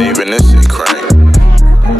Even this shit crazy.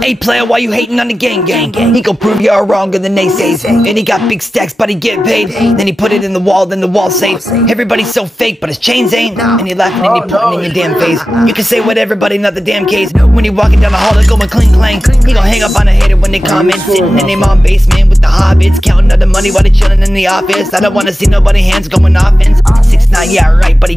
Hey player, why you hating on the gang gang? He gon' prove you're wrong in the naysays. And he got big stacks, but he get paid. Then he put it in the wall, then the wall safe. Everybody's so fake, but his chains ain't. And he laughing and he pointing in your damn face. You can say what everybody, not the damn case. When he walking down the hall, they going cling clang. He gon' hang up on a hater when they comment. Sitting in their mom basement with the hobbits, counting all the money while they chilling in the office. I don't wanna see nobody hands going offense. Six nine, yeah right, but he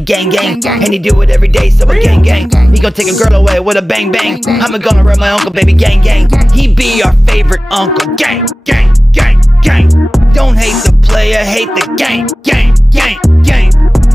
gang gang, and he do it every day, so a gang gang. He gon' take a girl away with a bang bang. I'ma gonna run my uncle, baby, gang gang. He be our favorite uncle, gang gang gang gang. Don't hate the player, hate the gang gang gang gang.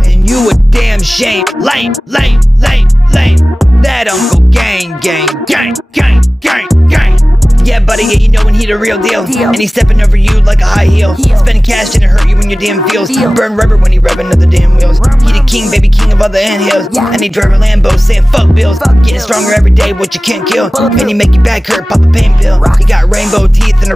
And you a damn shame, lame lame lame lame. That uncle gang gang gang gang gang gang. Yeah, buddy, yeah, you know when he the real deal. Deal. And he's stepping over you like a high heel. Heel. Spending cash and it hurt you in your damn feels. Deal. Burn rubber when he revving up the damn wheels. He the king, baby, king of other the anthills. Yeah. And he drive a Lambo saying fuck bills. Fuck Getting bills. stronger every day, what you can't kill. Fuck And he make your back hurt, pop a pain pill. Rock. He got rainbow teeth and a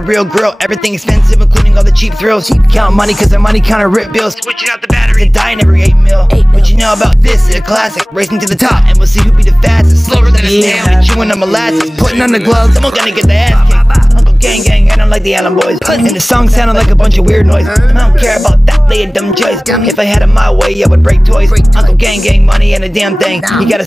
real grill. Everything expensive, including all the cheap thrills. Count money cause their money counter rip bills. Switching out the battery and dying every 8 mil. Eight What mil. you know about this? It's a classic. Racing to the top, and we'll see who be the fastest. Slower than a Yeah. snail, chewing on molasses. Putting on the gloves, someone gonna get the ass kicked. Uncle Gang Gang, I don't like the Island Boys. And the song sounded like a bunch of weird noise. I don't care about that, they a dumb choice. If I had it my way, I would break toys. Break toys. Uncle Gang Gang, money and a damn thing. Nah. He got a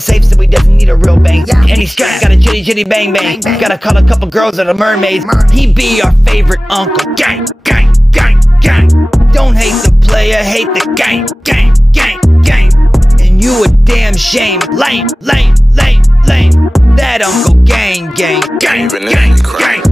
safe so he doesn't need a real bang. Yeah. And he's strapped, got a chitty chitty bang bang. Bang, bang. Gotta call a couple girls that are mermaids. Mermaid. He be our favorite uncle. Gang, gang, gang, gang. Don't hate the player, hate the gang, gang, gang, gang. And you a damn shame. Lame, lame, lame, lame. That uncle gang, gang, gang, gang, if he cry. gang, gang.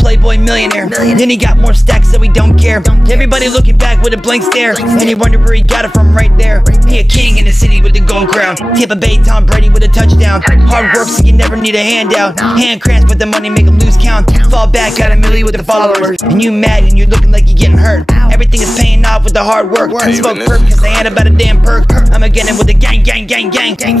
Playboy millionaire. Millionaire. Then he got more stacks so we don't care. Everybody looking back with a blank stare. Blank And stare. he wonder where he got it from right there. He a king in the city with the gold crown. Tampa Bay Tom Brady with a touchdown. Hard work so you never need a handout. Hand cramps but the money make him lose count. Fall back got a milli with the followers. And you mad and you're looking like you're getting hurt. Everything is paying off with the hard work. I Smoke Even perp cause they ain't about a damn perk. I'ma get it with the gang, gang, gang, gang. gang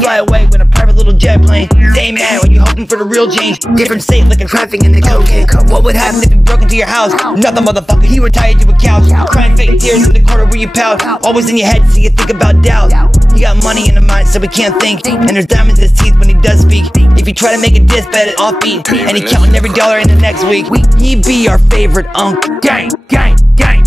Fly away with a private little jet plane. Stay mad when you hoping for the real change. Different state looking traffic in the cocaine. What would happen if he broke into your house? Nothing, motherfucker. He retired to a couch. Crying fake tears in the corner where you pout. Always in your head so you think about doubt. You got money in the mind so we can't think. And there's diamonds in his teeth when he does speak. If you try to make a diss, bet it offbeat. And he counting every dollar in the next week. He be our favorite uncle. Gang, gang, gang,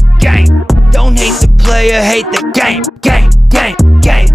gang. Don't hate the player, hate the game, gang, gang, gang.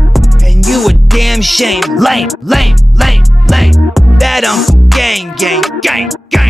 And you a damn shame. Lame, lame, lame, lame. That uncle gang, gang, gang, gang, gang, gang.